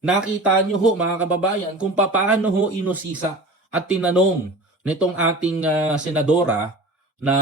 nakita nyo ho mga kababayan kung paano ho inusisa at tinanong nitong ating ah, senadora na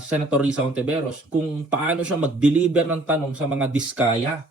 Senator Risa Ontiveros kung paano siya mag-deliver ng tanong sa mga diskaya.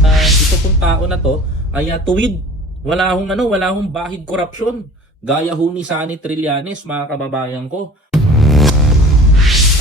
Ah, ito pong tao na to ay ah, tuwid. Wala hong ano, wala hong bahid korupsyon. Gaya ho ni Sani Trillanes, mga kababayan ko.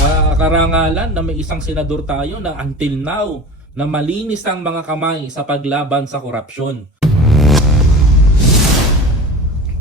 Ah, karangalan na may isang senador tayo na until now na malinis ang mga kamay sa paglaban sa korupsyon.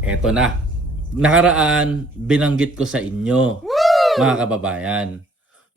Eto na. Nakaraan, binanggit ko sa inyo, mga kababayan,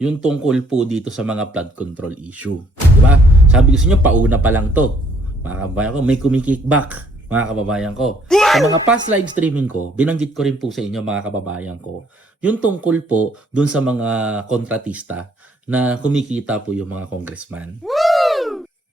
yung tungkol po dito sa mga flood control issue. Di ba? Sabi ko sa inyo, pauna pa lang to. Mga kababayan ko, may kumikickback, mga kababayan ko. Sa mga past live streaming ko, binanggit ko rin po sa inyo, mga kababayan ko, yung tungkol po dun sa mga kontratista na kumikita po yung mga congressman.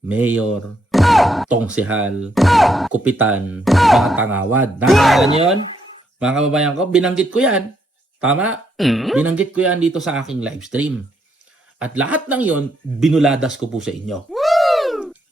Mayor, tongsihal, kupitan, mga tangawad. Nakakala nyo yun? Mga kababayan ko, binanggit ko yan. Tama? Binanggit ko yan dito sa aking live stream. At lahat ng yon binuladas ko po sa inyo.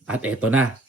At eto na.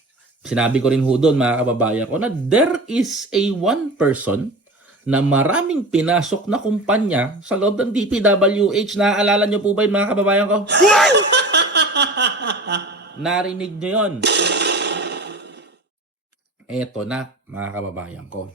Sinabi ko rin ho doon mga kababayan ko na there is a one person na maraming pinasok na kumpanya sa loob ng DPWH. Naaalala nyo po ba yun mga kababayan ko? Narinig nyo yun. Eto na mga kababayan ko.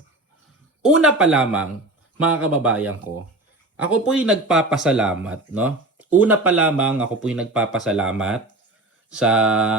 Una pa lamang, mga kababayan ko, ako po'y nagpapasalamat, no? Una pa lamang, ako po'y nagpapasalamat sa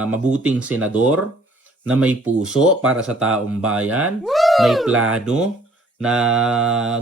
mabuting senador na may puso para sa taong bayan, may plano na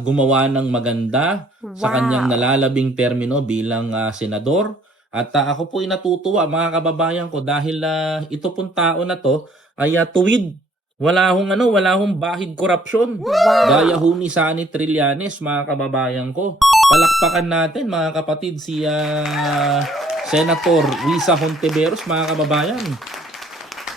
gumawa ng maganda sa kanyang nalalabing termino bilang ah, senador. At ah, ako po'y natutuwa mga kababayan ko dahil ah, ito pong tao na to ay ah, tuwid. Wala hong ano, wala hong bahid korupsyon. Gaya ho ni Sani Trillanes, mga kababayan ko. Palakpakan natin, mga kapatid, si ah, Senator Risa Hontiveros, mga kababayan.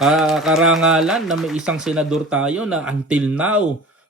Ka- karangalan na may isang senador tayo na until now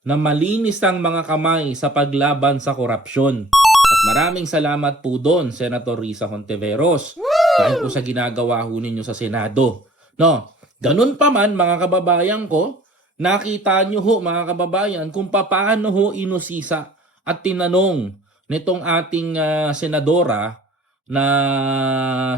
na malinis ang mga kamay sa paglaban sa korupsyon. At maraming salamat po doon, Senator Risa Hontiveros. Dahil po sa ginagawa ho ninyo sa Senado. No, ganun pa man mga kababayan ko, nakita nyo ho mga kababayan kung paano ho inusisa at tinanong nitong ating ah, senadora na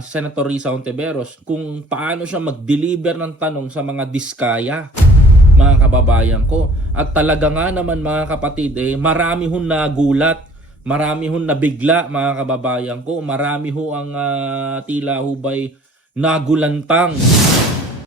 Senator Risa Ontiveros kung paano siya mag-deliver ng tanong sa mga diskaya mga kababayan ko. At talaga nga naman mga kapatid, eh, marami hong nagulat, marami hong nabigla mga kababayan ko, marami ho ang ah, tila hubay nagulantang